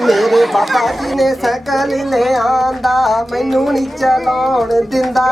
ਮੇਰੇ ਬਾਬਾ ਜੀ ਨੇ ਸਾਈਕਲ ਲੈ ਮੈਨੂੰ ਨਹੀਂ ਚਲਾਉਣ ਦਿੰਦਾ।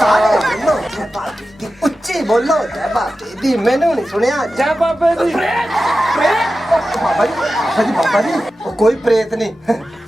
ਸਾਰੇ ਬੋਲੋ, ਜੈ ਬਾਬੇ ਦੀ, ਉੱਚੀ ਬੋਲੋ, ਜੈ ਬਾਬੇ ਦੀ, ਮੈਨੂੰ ਨਹੀਂ ਸੁਣਿਆ। ਜੈ ਬਾਬੇ ਦੀ। ਪ੍ਰੇਤ ਬਾਬਾ ਜੀ ਬਾਬਾ ਜੀ ਬਾਬਾ ਜੀ, ਉਹ ਕੋਈ ਪ੍ਰੇਤ ਨਹੀਂ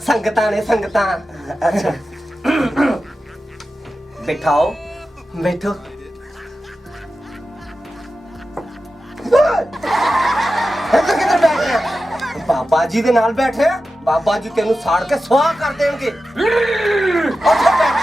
ਸੰਗਤਾਂ ਨੇ ਸੰਗਤਾਂ। ਅੱਛਾ। ਬਿਠਾਓ। ਬੈਠੋ। ਇੱਧਰ ਕਿੱਧਰ ਬੈਠ ਬਾਬਾ ਜੀ ਦੇ ਨਾਲ ਬੈਠ ਰਿਹਾ ਬਾਬਾ ਜੀ ਤੈਨੂੰ ਸਾੜ ਕੇ ਸੁਆਹ ਕਰ ਦੇਣਗੇ। ਉੱਥੇ ਬੈਠ।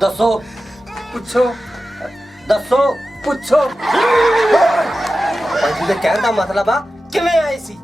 ਦੱਸੋ ਪੁੱਛੋ ਦੱਸੋ ਪੁੱਛੋ। ਬਾਬਾ ਜੀ ਦੇ ਕਹਿਣ ਦਾ ਮਤਲਬ ਆ ਕਿਵੇਂ ਆਏ ਸੀ?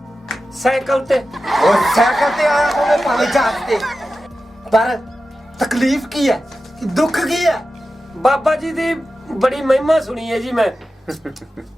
ਸਾਈਕਲ ਤੇ। ਉਹ ਸਾਈਕਲ ਤੇ ਆਇਆ ਹੋਵੇ ਭਾਵੇਂ ਜਹਾਜ਼ ਤੇ। ਪਰ ਤਕਲੀਫ ਕੀ ਹੈ? ਦੁੱਖ ਕੀ ਹੈ? ਬਾਬਾ ਜੀ ਦੀ ਬੜੀ ਮਹਿਮਾ ਸੁਣੀ ਹੈ ਜੀ ਮੈਂ।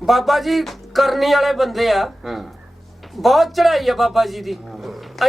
ਬਾਬਾ ਜੀ ਕਰਨੀ ਵਾਲੇ ਬੰਦੇ ਆ। ਬਹੁਤ ਚੜਾਈ ਆ ਬਾਬਾ ਜੀ ਦੀ।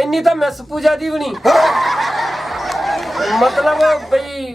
ਇੰਨੀ ਤਾਂ ਮਿਸ ਪੂਜਾ ਦੀ ਵੀ ਨਹੀਂ। ਮਤਲਬ ਬਈ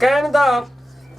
ਕਹਿਣ ਦਾ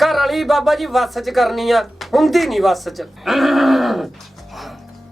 ਘਰ ਵਾਲੀ ਬਾਬਾ ਜੀ ਵਸ ਚ ਕਰਨੀ ਆ ਹੁੰਦੀ ਨਹੀਂ ਵਸ ਚ।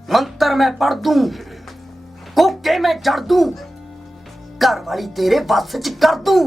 ਮੰਤਰ ਮੈਂ ਪੜ ਦੂੰ ਕੋਕੇ ਮੈਂ ਚੜ ਦੂੰ ਘਰ ਵਾਲੀ ਤੇਰੇ ਵਸ ਚ ਕਰ ਦੂੰ।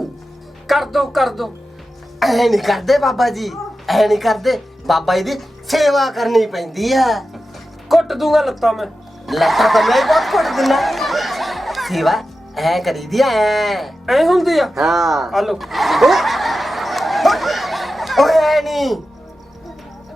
ਕਰ ਦੋ ਕਰ ਦੋ। ਐ ਨਹੀਂ ਕਰਦੇ ਬਾਬਾ ਜੀ ਐ ਨਹੀਂ ਕਰਦੇ। ਬਾਬਾ ਜੀ ਦੀ ਸੇਵਾ ਕਰਨੀ ਪੈਂਦੀ ਆ। ਕੁੱਟ ਦੂੰਗਾ ਲੱਤਾਂ ਮੈਂ। ਲੱਤਾਂ ਤਾਂ ਮੈਂ ਬਹੁਤ ਕੁੱਟ ਦਿੰਦਾ। ਸੇਵਾ ਐ ਕਰੀ ਦੀ ਐ। ਐ ਹੁੰਦੀ ਆ? ਹਾਂ। ਆ ਲੋ ਓਏ ਨਹੀਂ।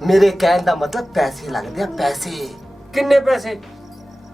ਮੇਰੇ ਕਹਿਣ ਦਾ ਮਤਲਬ ਪੈਸੇ ਲੱਗਦੇ ਆ ਪੈਸੇ। ਕਿੰਨੇ ਪੈਸੇ?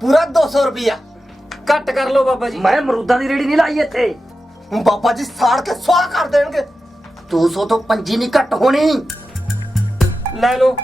ਪੂਰਾ 200 ਰੁਪਿਆ ਕੱਟ ਕਰ ਲੋ ਬਾਬਾ ਜੀ। ਮੈਂ ਮਰੂਦਾ ਦੀ ਰੇੜੀ ਨਹੀਂ ਲਾਈ ਇੱਥੇ। ਬਾਬਾ ਜੀ ਸਾੜ ਕੇ ਸਵਾਹ ਕਰ ਦੇਣਗੇ। 200 ਤੋਂ ਪੰਜੀ ਨਹੀਂ ਘੱਟ ਹੋਣੀ। ਲੈ ਲੋ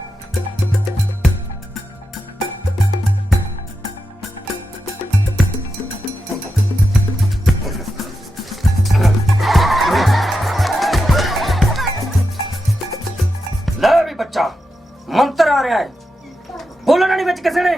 ਲੈ ਵੀ ਬੱਚਾ, ਮੰਤਰ ਆ ਰਿਹਾ ਹੈ। ਬੋਲਣਾ ਨਹੀਂ ਵਿੱਚ ਕਿਸੇ ਨੇ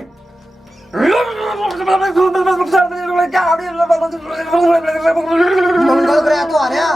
ਮੰਗਲ ਗ੍ਰਹਿ ਤੋਂ ਆ ਰਿਹਾ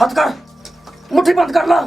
ਹੱਥ ਕਰ। ਮੁੱਠੀ ਬੰਦ ਕਰ ਲਾ।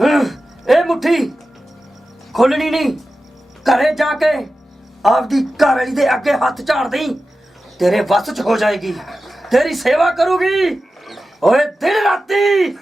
ਹਮ, ਇਹ ਮੁੱਠੀ ਖੋਲਣੀ ਨਹੀਂ। ਘਰੇ ਜਾ ਕੇ ਆਪਦੀ ਘਰ ਵਾਲੀ ਦੇ ਅੱਗੇ ਹੱਥ ਝਾੜ ਦੇਈ ਤੇਰੇ ਵੱਸ ਚ ਹੋ ਜਾਏਗੀ। ਤੇਰੀ ਸੇਵਾ ਕਰੂਗੀ। ਓਏ ਦਿਨ ਰਾਤੀ।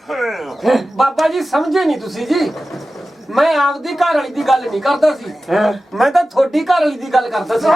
ਬਾਬਾ ਜੀ ਸਮਝੇ ਨਹੀਂ ਤੁਸੀਂ ਜੀ। ਮੈਂ ਆਪਦੀ ਘਰ ਵਾਲੀ ਦੀ ਗੱਲ ਨਹੀਂ ਕਰਦਾ ਸੀ। ਹੈਂ? ਮੈਂ ਤਾਂ ਤੁਹਾਡੀ ਘਰ ਵਾਲੀ ਦੀ ਗੱਲ ਕਰਦਾ ਸੀ।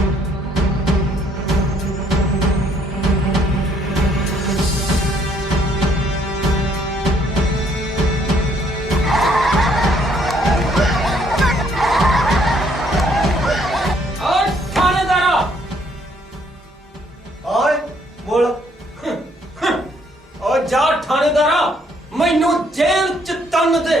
ਮੈਨੂੰ ਜੇਲ੍ਹ ਚ ਤੰਨ ਦੇ।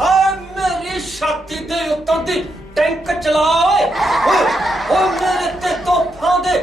ਆ ਮੇਰੀ ਛਾਤੀ ਦੇ ਉੱਤੋਂ ਦੀ ਟੈਂਕ ਚਲਾ ਓਏ ਓਏ ਓ ਮੇਰੇ ਤੇ ਤੋਫਾਂ ਦੇ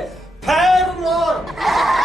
ਫੈਰ ਮਾਰ।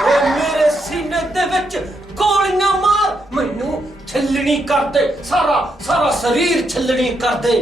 ਓ ਮੇਰੇ ਸੀਨੇ ਦੇ ਵਿੱਚ ਗੋਲੀਆਂ ਮਾਰ। ਮੈਨੂੰ ਛਿੱਲਣੀ ਕਰ ਸਾਰਾ ਸਾਰਾ ਸਰੀਰ ਛਿੱਲਣੀ ਕਰਦੇ।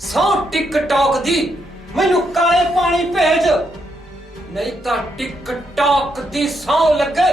ਸੌ ਟਿਕਟੌਕ ਦੀ ਮੈਨੂੰ ਕਾਲੇ ਪਾਣੀ ਭੇਜ। ਨਹੀਂ ਤਾਂ ਟਿਕਟੌਕ ਦੀ ਸੌ ਲੱਗੇ।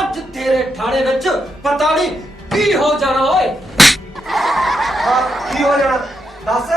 ਅੱਜ ਤੇਰੇ ਥਾਣੇ ਵਿੱਚ ਪਤਾ ਨਹੀਂ ਕੀ ਹੋ ਜਾਣਾ ਓਏ? ਹਾਂ ਕੀ ਹੋ ਜਾਣਾ? ਦੱਸ।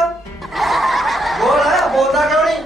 ਬੋਲ ਆ ਬੋਲਦਾ ਕਿਉਂ ਨਹੀਂ?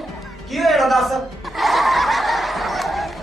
ਕੀ ਹੋ ਜਾਣਾ ਦੱਸ?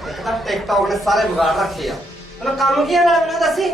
ਇੱਕ ਤਾਂ ਟਿਕਟੌਕ ਨੇ ਸਾਰੇ ਵਿਗਾੜ ਰੱਖੇ ਆ। ਮਤਲਬ ਕੰਮ ਕੀ ਹੈ ਨਾਲ ਮੈਨੂੰ ਦੱਸੀ?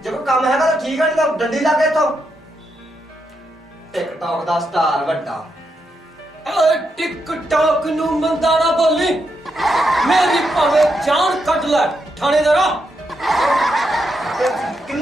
ਜੇ ਕੋਈ ਕੰਮ ਹੈਗਾ ਤਾਂ ਠੀਕ ਆ ਨਹੀਂ ਤਾਂ ਡੰਡੀ ਲਾ ਕੇ ਇੱਥੋਂ। ਟਿਕਟੌਕ ਦਾ ਸਟਾਰ ਵੱਡਾ। ਓਏ ਟਿਕਟੌਕ ਨੂੰ ਮੰਦਾ ਨਾ ਬੋਲੀ। ਮੇਰੀ ਭਾਵੇਂ ਜਾਨ ਕੱਢ ਲੈ ਥਾਣੇਦਾਰਾ।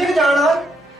ਕਿੰਨੀ ਕੁ ਜਾਣਾ,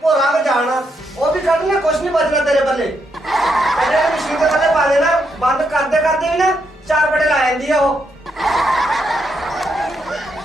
ਭੋਰਾ ਕੁ ਜਾਣਾ, ਉਹ ਵੀ ਕੱਢ ਲੈ, ਕੁਛ ਨਹੀਂ ਬਚਣਾ ਤੇਰੇ ਬੱਲੇ ਕਹਿੰਦੇ ਮਸ਼ੀਨ ਦੇ ਥੱਲੇ ਪਾ ਦੇਣਾ, ਬੰਦ ਕਰਦੇ ਕਰਦੇ ਵੀ ਨਾ ਚਾਰ ਬੜੇ ਲਾ ਜਾਂਦੀ ਆ ਉਹ।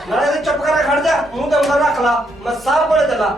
ਨਾਲੇ ਤੇ ਚੁੱਪ ਕਰਾ ਖੜ ਜਾ, ਮੂੰਹ ਤੇ ਉਂਗਲ ਰੱਖ ਲਾ, ਮੈਂ ਸਭ ਕੋਲੇ ਚੱਲਾ।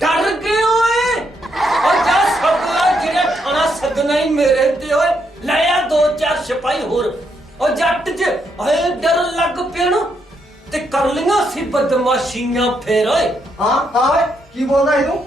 ਡਰ ਗਏ ਓਏ? ਓ ਜਾ ਸੱਦਲਾ ਜਿਹੜਾ ਥਾਣਾ ਸੱਦਣਾ ਹੀ ਮੇਰੇ ਤੇ ਓਏ। ਲੈ ਆ ਦੋ ਚਾਰ ਸਿਪਾਹੀ ਹੋਰ। ਓ ਜੱਟ ਚ ਓਏ ਡਰ ਲੱਗ ਪਿਆ ਨੂੰ। ਤੇ ਕਰ ਲਈਆਂ ਸੀ ਬਦਮਾਸ਼ੀਆਂ ਫੇਰ ਓਏ। ਹਾਂ ਹਾਂ ਓਏ ਕੀ ਬੋਲਦਾ ਇਹ ਤੂੰ?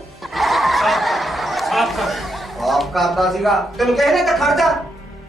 ਸਾਫ਼ ਕਰ ਆਪ ਕਰਦਾ ਸੀਗਾ। ਤੈਨੂੰ ਕਹੇ ਨੇ ਤਾਂ ਖੜ ਜਾ।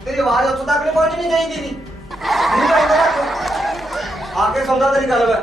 ਤੇਰੀ ਆਵਾਜ਼ ਉੱਥੋਂ ਤੱਕ ਨਹੀਂ ਪਹੁੰਚਣੀ ਚਾਹੀਦੀ ਸੀ ਨਹੀਂ ਤਾਂ ਇੱਧਰ ਰੱਖ। ਆ ਕੇ ਸੁਣਦਾ ਤੇਰੀ ਗੱਲ ਮੈਂ।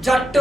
ਜੱਟ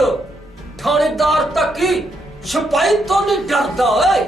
ਥਾਣੇਦਾਰ ਤੱਕ ਹੀ ਸਿਪਾਹੀ ਤੋਂ ਨਹੀਂ ਡਰਦਾ ਓਏ।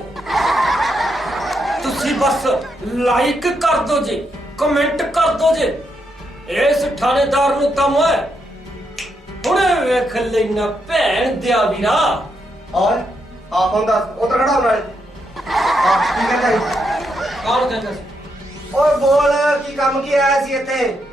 ਤੁਸੀਂ ਬਸ ਲਾਈਕ ਕਰ ਦੋ ਜੀ ਕਮੈਂਟ ਕਰ ਦੋ ਜੀ। ਇਸ ਥਾਣੇਦਾਰ ਨੂੰ ਤਾਂ ਮੈਂ ਹੁਣੇ ਵੇਖ ਲੈਣਾ ਭੈਣ ਦਿਆ ਵੀਰਾ ਔਰ ਆ ਫੋਨ ਦੱਸ ਉਧਰ ਖੜਾ ਹੋਣਾ ਹੈ ਕੀ ਕਹਿੰਦਾ? ਕੌਣ ਕਹਿੰਦਾ ਸੀ? ਓਏ ਬੋਲ ਕੀ ਕੰਮ ਕੀ ਆਇਆ ਸੀ ਇੱਥੇ?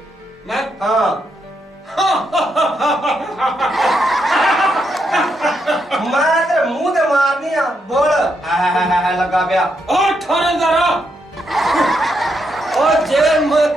ਮੈਂ? ਹਾਂ। ਮੈਂ ਤੇਰੇ ਮੂੰਹ ਤੇ ਮਾਰਨੀ ਆ ਬੋਲ। ਆ ਲੱਗਾ ਪਿਆ। ਓ ਥਾਣੇਦਾਰਾ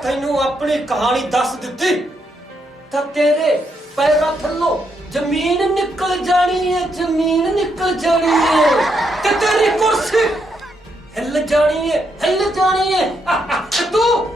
ਤੈਨੂੰ ਆਪਣੀ ਕਹਾਣੀ ਦੱਸ ਦਿੱਤੀ ਤਾਂ ਤੇਰੇ ਪੈਰਾਂ ਥੱਲੋਂ ਜ਼ਮੀਨ ਨਿਕਲ ਜਾਣੀ ਹੈ ਜ਼ਮੀਨ ਨਿਕਲ ਜਾਣੀ ਹੈ ਤੇ ਤੇਰੀ ਕੁਰਸੀ ਹਿੱਲ ਜਾਣੀ ਹੈ ਹਿੱਲ ਜਾਣੀ ਹੈ ਤੇ ਤੂੰ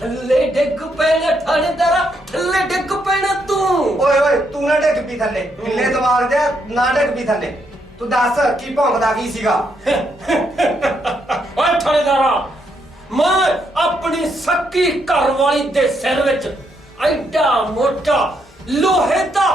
ਥੱਲੇ ਡਿੱਗ ਪੈਣਾ ਥਾਣੇਦਾਰਾ ਥੱਲੇ ਡਿੱਗ ਪੈਣਾ ਤੂੰ। ਓਏ ਓਏ ਤੂੰ ਨਾ ਡਿੱਗ ਪੀ ਥੱਲੇ ਹਿੱਲੇ ਦਿਮਾਗ ਦੇ ਨਾ ਡਿੱਗ ਪੀ ਥੱਲੇ। ਤੂੰ ਦੱਸ ਕੀ ਭੌਂਕਦਾ ਕੀ ਸੀਗਾ? ਓਏ ਥਾਣੇਦਾਰਾ ਮੈਂ ਆਪਣੀ ਸੱਕੀ ਘਰ ਵਾਲੀ ਦੇ ਸਿਰ ਵਿੱਚ ਐਡਾ ਮੋਟਾ ਲੋਹੇ ਦਾ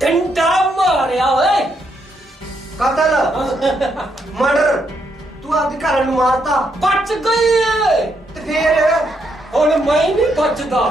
ਡੰਡਾ ਮਾਰਿਆ ਓਏ। ਕਤਲ ਮਰਡਰ ਤੂੰ ਆਪਦੀ ਘਰ ਨੂੰ ਮਾਰਤਾ। ਬਚ ਗਈ ਏ ਤੇ ਫੇਰ? ਹੁਣ ਮੈਂ ਨਹੀਂ ਬਚਦਾ।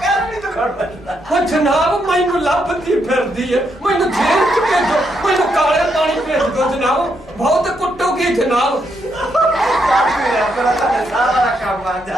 ਕਹਿ ਨਹੀਂ ਤੂੰ ਖੜ ਬੈਠਾ ਉਹ ਜਨਾਬ ਮੈਨੂੰ ਲੱਭਦੀ ਫਿਰਦੀ ਏ। ਮੈਨੂੰ ਜੇਲ੍ਹ ਚ ਭੇਜੋ। ਮੈਨੂੰ ਕਾਲੇ ਪਾਣੀ ਭੇਜ ਦਿਓ ਜਨਾਬ। ਬਹੁਤ ਕੁੱਟੋਗੀ ਜਨਾਬ ਤੇਰਾ ਤਾਂ ਸਾਰਾ ਕੰਮ ਆ ਜਾ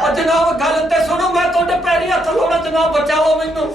ਉਹ ਜਨਾਬ ਗੱਲ ਤੇ ਸੁਣੋ, ਮੈਂ ਤੁਹਾਡੇ ਪੈਰੀ ਹੱਥ ਲਾਉਣਾ, ਜਨਾਬ ਬਚਾਓ ਮੈਨੂੰ।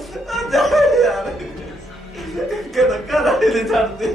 ਕਦਾ ਕਦਾ ਨਹੀਂ ਛੱਡਦੇ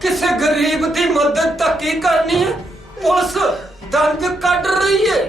ਕਿਸੇ ਗਰੀਬ ਦੀ ਮਦਦ ਤਾਂ ਕੀ ਕਰਨੀ ਹੈ? ਪੁਲਿਸ ਦੰਦ ਕੱਢ ਰਹੀ ਹੈ।